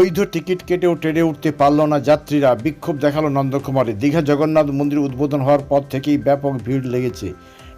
বৈধ টিকিট কেটেও ট্রেনে উঠতে পারল না যাত্রীরা। বিক্ষোভ দেখাল নন্দকুমারে। দীঘা জগন্নাথ মন্দির উদ্বোধন হওয়ার পর থেকেই ব্যাপক ভিড় লেগেছে।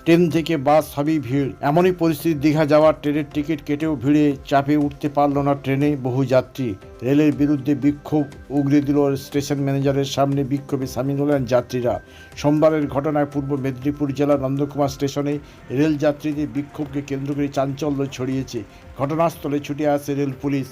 ট্রেন থেকে বাস সবই ভিড়। এমনই পরিস্থিতি দীঘা যাওয়ার ট্রেনের টিকিট কেটেও ভিড়ে চাপে উঠতে পারল না ট্রেনে বহু যাত্রী। রেলের বিরুদ্ধে বিক্ষোভ উগরে দিল স্টেশন ম্যানেজারের সামনে বিক্ষোভে সামিল হলেন যাত্রীরা। সোমবারের ঘটনায় পূর্ব মেদিনীপুর জেলার নন্দকুমার স্টেশনে রেল যাত্রীদের বিক্ষোভকে কেন্দ্র করে চাঞ্চল্য ছড়িয়েছে। ঘটনাস্থলে ছুটে আসে রেল পুলিশ।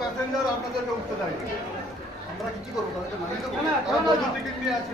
প্যাসেঞ্জার আপনাদেরকে উঠতে দেয় আমরা কি করব তাদেরকে মানিয়ে দেবো টিকিট নিয়ে আছে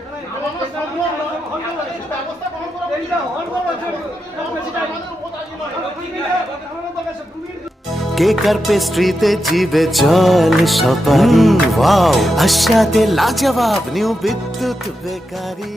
কেকার পেস্ট্রিতে জিবে জল সপারি ওয়াও আশাতে লাজবাব new Bidyut bakery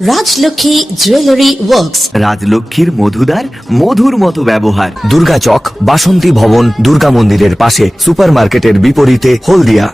Rajlakshmi jewellery works রাজলক্ষ্মীর মধুদার মধুর মতো ব্যবহার দুর্গা চক বাসন্তী ভবন দুর্গা মন্দিরের পাশে সুপারমার্কেটের বিপরীতে হলদিয়া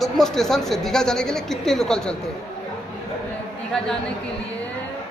दुगमा स्टेशन से दीघा जाने के लिए कितने लोकल चलते हैं दीघा जाने के लिए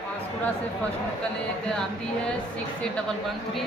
पांसकुड़ा से फर्स्ट लोकल एक आती है six eight double one three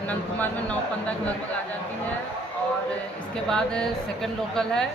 Nandakumar में नौ पंद्रह के लगभग आ जाती है और इसके बाद सेकंड लोकल है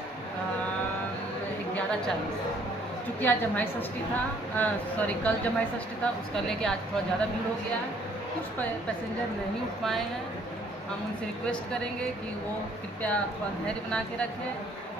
ग्यारह चालीस। चूँकि आज जमाई षष्ठी था सॉरी कल जमाई षष्ठी था, उसका लेके आज थोड़ा ज़्यादा भीड़ हो गया है। कुछ पैसेंजर नहीं उठ पाए हैं। हम उनसे रिक्वेस्ट करेंगे कि वो कृपया थोड़ा धैर्य बना के रखें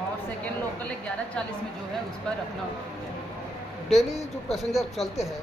और सेकेंड लोकल है, ग्यारह चालीस में जो है उस पर अपना डेली जो पैसेंजर चलते हैं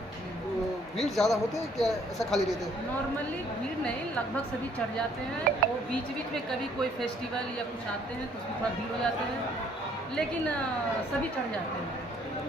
भीड़ ज़्यादा होते हैं क्या ऐसा खाली रहते हैं? नॉर्मली भीड़ नहीं लगभग सभी चढ़ जाते हैं और बीच बीच में कभी कोई फेस्टिवल या कुछ आते हैं तो उसमें थोड़ा भीड़ हो जाते हैं लेकिन सभी चढ़ जाते हैं।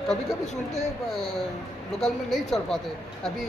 कभी कभी सुनते हैं लोकल में नहीं चढ़ पाते अभी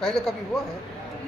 पहले कभी हुआ है?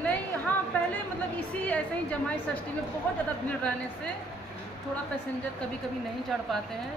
नहीं हाँ पहले मतलब इसी ऐसे ही जमाई षष्ठी में बहुत ज़्यादा भीड़ रहने से थोड़ा पैसेंजर कभी कभी नहीं चढ़ पाते हैं।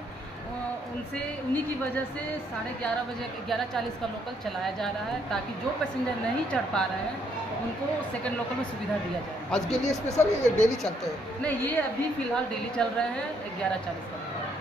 उनसे उन्हीं की वजह से साढ़े ग्यारह बजे ग्यारह चालीस का लोकल चलाया जा रहा है ताकि जो पैसेंजर नहीं चढ़ पा रहे हैं उनको सेकंड लोकल में सुविधा दिया जाए। आज के लिए स्पेशल ये डेली चलते हैं? नहीं ये अभी फ़िलहाल डेली चल रहे हैं ग्यारह चालीस का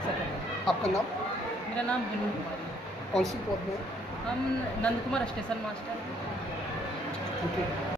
सेकंड आपका नाम? मेरा नाम विनू कुमारी है। कौन सी पद में? हम नंद कुमार स्टेशन मास्टर हैं।